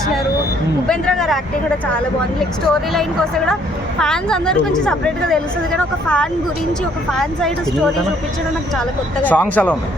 నచ్చినారు ఉపేంద్ర గారు యాక్టింగ్ కూడా చాలా బాగుంది. లైక్ స్టోరీ లైన్ కోసం కూడా ఫ్యాన్స్ అందరి గురించి సపరేట్గా తెలుస్తుంది. కానీ ఒక ఫ్యాన్ గురించి ఒక ఫ్యాన్ సైడ్ స్టోరీ చూపించడం నాకు చాలా కొత్తగా సాంగ్స్ ఎలా ఉన్నాయి?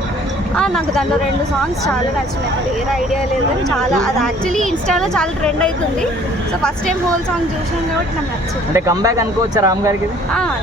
నాకు దాంట్లో రెండు సాంగ్స్ చాలా నచ్చినాయి అది ఏ ఐడియా లేదు కానీ చాలా అది యాక్చువల్లీ ఇన్స్టాలో చాలా ట్రెండ్ అవుతుంది so first time whole song చూసాను కాబట్టి నాకు నచ్చింది. అంటే కంబ్యాక్ అనుకోవచ్చా రామ్ గారికి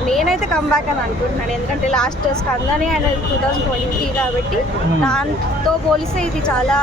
నేనైతే కంబ్యాక్ అని అనుకుంటున్నాను. ఎందుకంటే లాస్ట్ స్కందని ఆయన టూ థౌజండ్ ట్వంటీ కాబట్టి దాంతో పోలిస్తే ఇది చాలా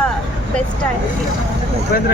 బెస్ట్ ಉಪೇಂದ್ರ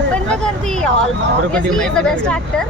ఉపేంద్ర గారిది ఆబ్వియస్లీ ద బెస్ట్ యాక్టర్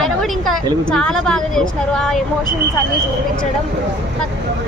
ఆయన కూడా ఇంకా చాలా బాగా చేసినారు. ఆ ఎమోషన్స్ అన్ని చూపించడం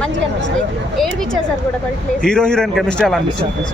మంచిగా అనిపిస్తుంది. ఏడిపించేశారు కూడా కొన్ని ప్లేస్ హీరో హీరోయిన్ కెమిస్ట్రీ ఎలా అనిపిస్తుంది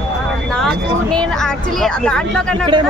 నాకు నేను యాక్చువల్లీ దాంట్లో కన్నా కూడా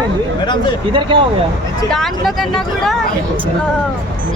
దాంట్లో కన్నా కూడా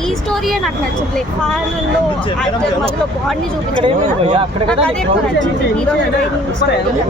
ఈ స్టోరీయే నాకు నచ్చింది. లైక్ ఫ్యాన్లో యాక్టర్ మధ్యలో బాండ్ని చూపించడం. నాకు అదే ఎక్కువ నచ్చింది. Hero heroine story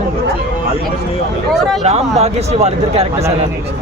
overall Ram Bhagyashree వాళ్ళిద్దరు క్యారెక్టర్స్ అనిపించింది?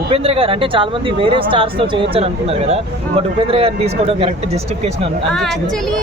ఉపేంద్ర గారు అంటే చాలా మంది వేరే స్టార్స్తో చేయొచ్చు అని అనుకున్నారు కదా. బట్ ఉపేంద్ర గారిని తీసుకోవడం కరెక్ట్ జస్టిఫికేషన్ యాక్చువల్లీ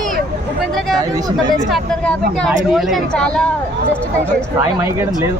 ఉపేంద్ర గారు ద బెస్ట్ యాక్టర్ కాబట్టి ఆయన రోల్ కానీ చాలా జస్టిఫై సాయి చేస్తున్నారు మైకేయడం లేదు.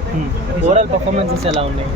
ఓవరాల్ పర్ఫార్మెన్సెస్ ఎలా ఉన్నాయి?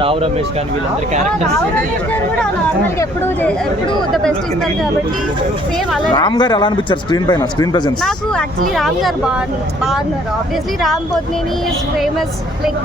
రావు రమేష్ కానీ వీళ్ళందరి క్యారెక్టర్స్ రావు రమేష్ గారు కూడా నార్మల్గా ఎప్పుడు ఎప్పుడు ద బెస్ట్ ఇస్తారు కాబట్టి సేమ్ అలా రామ్ గారు ఎలా అనిపించారు స్క్రీన్ పైన స్క్రీన్ ప్రెజెన్స్ నాకు యాక్చువల్లీ రామ్ గారు బాగా బాగున్నారు obviously Ram Pothineni is famous like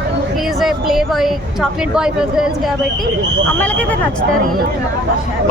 is a play boy chocolate boy for girls కాబట్టి అమ్మాయిలకైతే నచ్చుతారు ఈ లుక్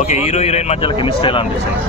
ఓకే హీరో హీరోయిన్ మధ్యలో కెమిస్ట్రీ ఎలా అనిపిస్తుంది?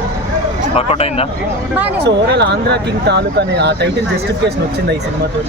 వర్కౌట్ అయిందా? So overall Andhra king Taluka అనే ఆ టైటిల్ జస్టిఫికేషన్ వచ్చింది ఈ సినిమాతో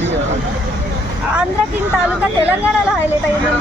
ఆంధ్ర కింగ్ తాలూకా తెలంగాణలో హైలైట్ అయింది